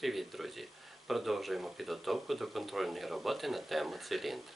Привіт, друзі! Продовжуємо підготовку до контрольної роботи на тему циліндр.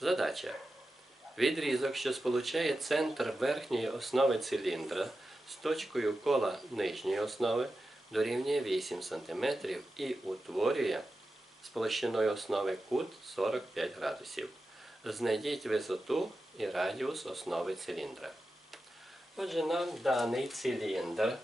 Задача. Відрізок, що сполучає центр верхньої основи циліндра з точкою кола нижньої основи, дорівнює 8 см і утворює з площиною основи кут 45 градусів. Знайдіть висоту і радіус основи циліндра. Отже, нам даний циліндр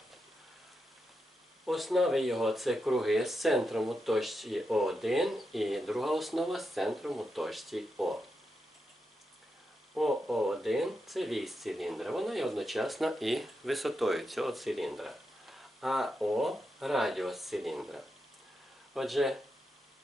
Основи його це круги з центром у точці О1 і друга основа з центром у точці О. ОО1 це вісь циліндра. Вона є одночасно і висотою цього циліндра. А О радіус циліндра. Отже,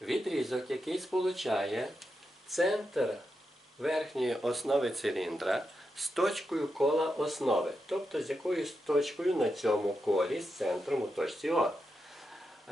відрізок, який сполучає центр верхньої основи циліндра з точкою кола основи, тобто з якоюсь точкою на цьому колі з центром у точці О.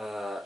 Е,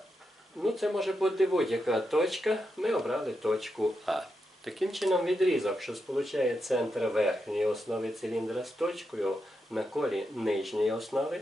ну, це може бути будь-яка точка. Ми обрали точку А. Таким чином, відрізок, що сполучає центр верхньої основи циліндра з точкою на колі нижньої основи,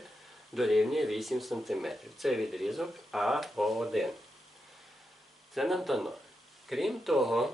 дорівнює 8 см. Це відрізок АО1. Це нам дано. Крім того,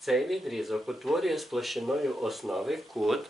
цей відрізок утворює з площиною основи кут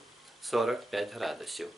45 градусів.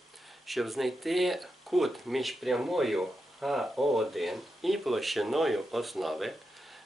Щоб знайти кут між прямою АО1 і площиною основи,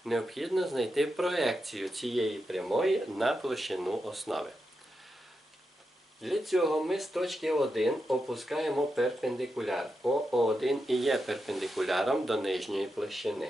необхідно знайти проекцію цієї прямої на площину основи. Для цього ми з точки 1 опускаємо перпендикуляр. ОО1 і є перпендикуляром до нижньої площини.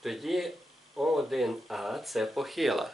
Тоді О1А це похила.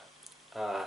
А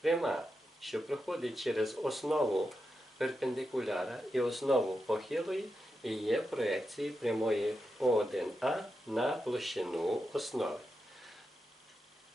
пряма, що проходить через основу перпендикуляра і основу похилої, і є проекції прямої О1А на площину основи.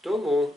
Тому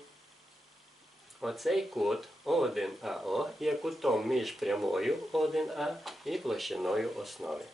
оцей кут О1АО є кутом між прямою О1А і площиною основи.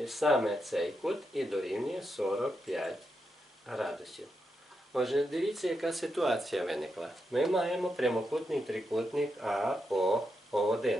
І саме цей кут і дорівнює 45 градусів. Отже, дивіться, яка ситуація виникла. Ми маємо прямокутний трикутник АО1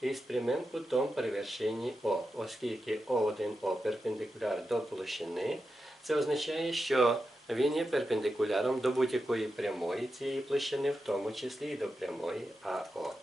із прямим кутом при вершині О, оскільки О1О перпендикуляр до площини, це означає, що він є перпендикуляром до будь-якої прямої цієї площини, в тому числі і до прямої АО.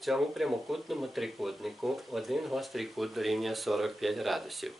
В цьому прямокутному трикутнику один гострий кут дорівнює 45 градусів.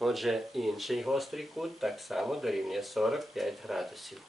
Отже, інший гострий кут так само дорівнює 45 градусів.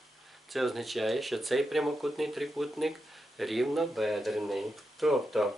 Це означає, що цей прямокутний трикутник рівнобедрений. Тобто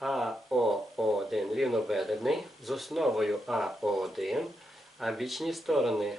АО1 рівнобедрений з основою АО1, а бічні сторони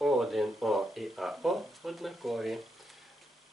О1О і АО однакові.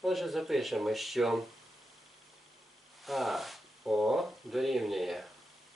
Отже, запишемо, що АО дорівнює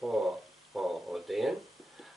ОО1.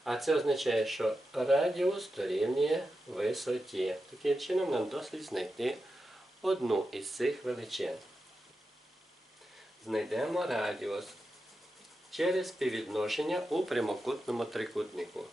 А це означає, що радіус дорівнює висоті. Таким чином нам досить знайти одну із цих величин. Знайдемо радіус через співвідношення у прямокутному трикутнику.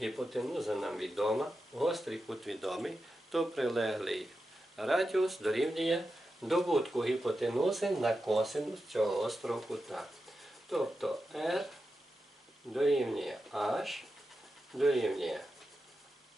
Гіпотенуза нам відома, гострий кут відомий, то прилеглий радіус дорівнює добутку гіпотенузи на косинус цього гострого кута. Тобто R дорівнює H дорівнює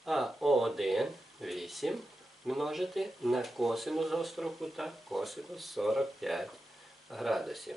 АО1 8 множити на косинус гострого кута косинус 45 градусів.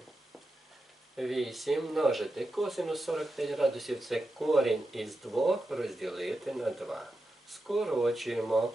8 множити косинус 45 градусів це корінь із 2 розділити на 2. Скорочуємо,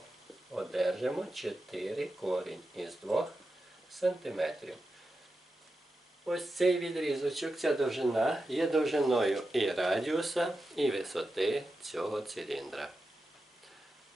одержимо 4 корінь із 2 сантиметрів. Ось цей відрізочок, ця довжина є довжиною і радіуса, і висоти цього циліндра.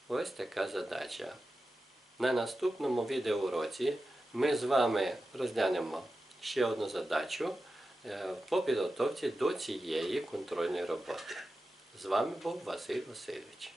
Ось така задача. На наступному відеоуроці ми з вами розглянемо ще одну задачу е, по підготовці до цієї контрольної роботи. З вами був Василь Васильович.